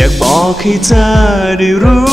อยากบอกให้เธอได้รู้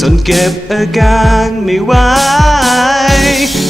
จนเก็บอาการไม่ไหว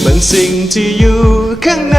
บางสิ่งที่อยู่ข้างใน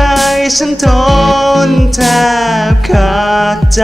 ฉันทนแทบขาดใจ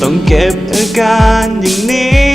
ต้องเก็บอาการอย่างนี้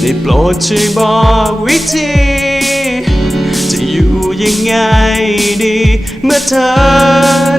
ได้โปรดช่วยบอกวิธีจะอยู่ยังไงดี เมื่อเธอ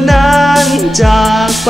นั้นจากไป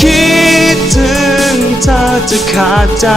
คิด จะขาดใจ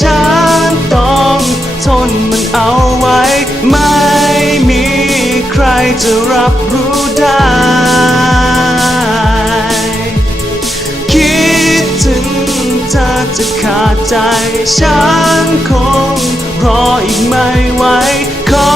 ฉันต้องทนมันเอาไว้ ไม่มีใครจะรับรู้ได้ คิดถึงเธอจะขาดใจฉันคงรออีกไม่ไหวขอ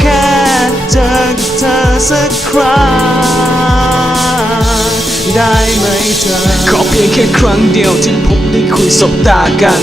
แค่เจอเธอสักครั้ง ได้ไหมเธอ ขอเพียงแค่ครั้งเดียวที่พบได้คุยสบตากัน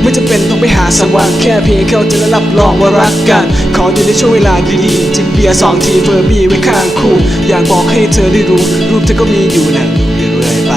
ไม่จำเป็นต้องไปหาสักวันแค่เพียงเข้าจะรับรองว่ารักกัน ขออยู่ในช่วงเวลาดีๆจิบเบียร์สองทีเฟอร์บี้ไว้ข้างคู่ อยากบอกให้เธอได้รู้ รูปเธอก็มีอยู่นั่งดูเรื่อยไป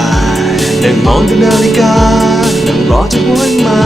นั่งมองดูนาฬิกานั่งรอจะวนมา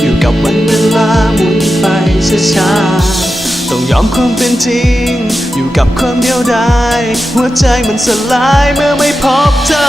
อยู่กับวันเวลาหมุนไปช้าๆต้องยอมความเป็นจริง กับความเดียวดายหัวใจมันสลายเมื่อไม่พบเธอ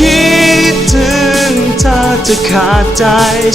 คิดถึงเธอจะขาดใจ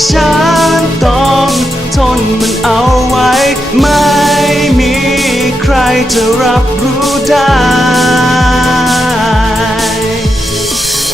ฉันต้องทนมันเอาไว้ ไม่มีใครจะรับรู้ได้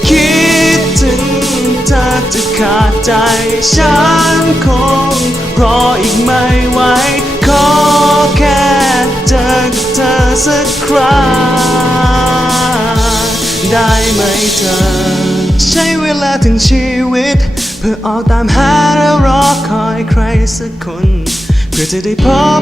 คิดถึงเธอจะขาดใจฉันคงรออีกไม่ไหว ได้ไหมเธอ ใช้เวลาถึงชีวิต เพื่อออกตามหาและรอคอยใครสักคน เพื่อจะได้พบ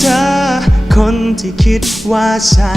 เธอ คนที่คิดว่าใช่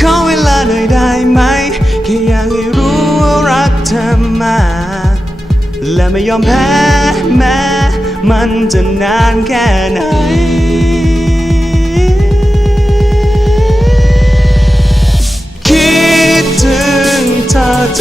ขอเวลาหน่อยได้ไหม แค่อยากให้รู้ว่ารักเธอมา และไม่ยอมแพ้แม้มันจะนานแค่ไหน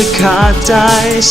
จะขาดใจ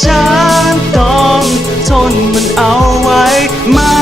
ฉันต้องทนมันเอาไว้ ไม่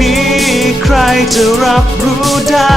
มีใครจะรับรู้ได้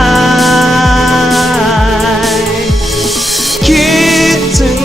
คิดถึง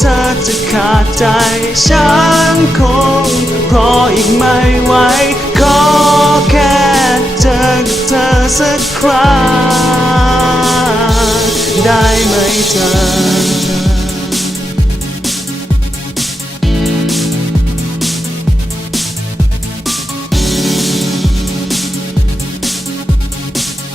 เธอจะขาดใจ ฉันคงรออีกไม่ไหวขอแค่เจอเธอสักครั้งได้ไหมเธอ